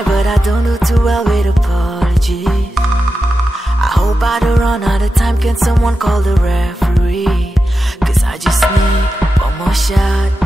but I don't do too well with apologies. I hope I don't run out of time. Can someone call the referee? Cause I just need one more shot.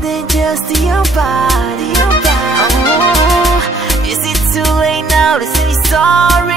than just your body, your body. Oh, is it too late now to say sorry?